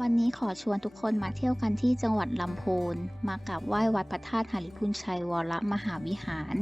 วันนี้ขอชวนทุกคนมาเที่ยวกันที่จังหวัดลำพูน มากราบไหว้วัดพระธาตุหาริพุนชัยวรมหาวิหาร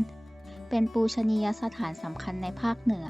เป็นปูชนียสถานสำคัญในภาคเหนือ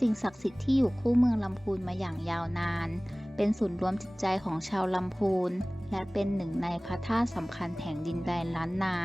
สิ่งศักดิ์สิทธิ์ที่อยู่คู่เมืองลำพูนมาอย่างยาวนาน เป็นศูนย์รวมจิตใจของชาวลำพูน และเป็นหนึ่งในพระธาตุสำคัญแห่งดินแดนล้านนา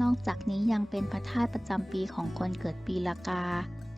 นอกจากนี้ยังเป็นพระธาตุประจำปีของคนเกิดปีละกา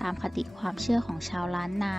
ตามคติความเชื่อของชาวล้านนา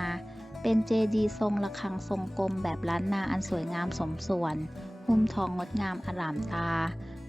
เป็นเจดีย์ทรงระฆังทรงกลมแบบล้านนาอันสวยงามสมส่วน หุ้มทองงดงามอร่ามตา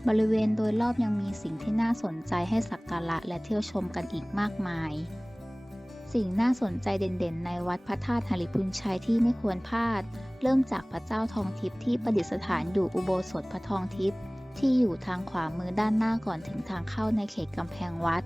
บริเวณโดยรอบยังมีสิ่งที่น่าสนใจให้สักการะและเที่ยวชมกันอีกมากมาย สิ่งน่าสนใจเด่นๆ ในวัดพระธาตุหริพุนชัยที่ไม่ควรพลาด เริ่มจากพระเจ้าทองทิพย์ที่ประดิษฐานอยู่อุโบสถพระทองทิพย์ที่อยู่ทางขวามือด้านหน้าก่อนถึงทางเข้าในเขตกำแพงวัด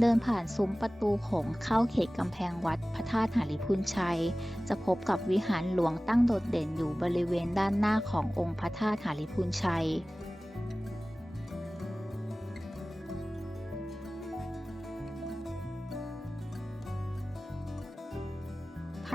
เดินผ่านซุ้มประตูของเข้าเขตกำแพงวัดพระธาตุหาริพุนชัย จะพบกับวิหารหลวงตั้งโดดเด่นอยู่บริเวณด้านหน้าขององค์พระธาตุหาริพุนชัย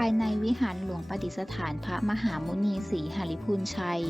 ภายในวิหารหลวงประดิษฐานพระมหามุนีศรีหริพุนชัย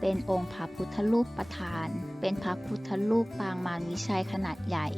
เป็นองค์พระพุทธรูปประธาน เป็นพระพุทธรูปปางมารวิชัยขนาดใหญ่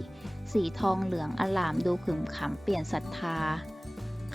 สีทองเหลืองอลามดูขึมขำเปลี่ยนศรัทธา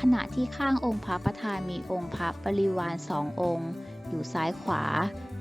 ขณะที่ข้างองค์พระประธานมีองค์พระบริวารสององค์ อยู่ซ้ายขวา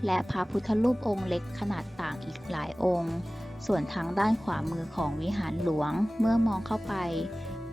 และพระพุทธรูปองค์เล็กขนาดต่างอีกหลายองค์ ส่วนทางด้านขวามือของวิหารหลวงเมื่อมองเข้าไป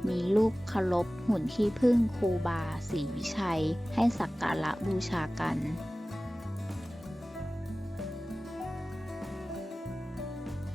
มีรูปเคารพหุ่นขี้ผึ้งครูบาศรีวิชัย ให้สักการะบูชากัน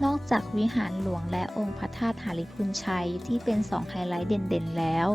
นอกจากวิหารหลวงและองค์พระธาตุหาริพุนชัยที่เป็นสองไฮไลท์เด่นๆแล้ว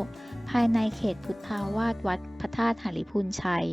ภายในเขตพุทธาวาสวัดพระธาตุหาริพุนชัย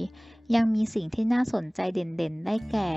ยังมีสิ่งที่น่าสนใจเด่นๆ ได้แก่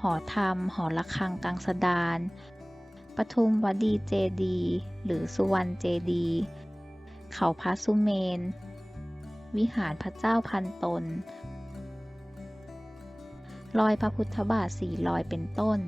หอธรรม หอระฆังกังสดาน ปทุมวดีเจดี หรือสุวรรณเจดี เขาพระสุเมน วิหารพระเจ้าพันตน รอยพระพุทธบาทสี่รอยเป็นต้น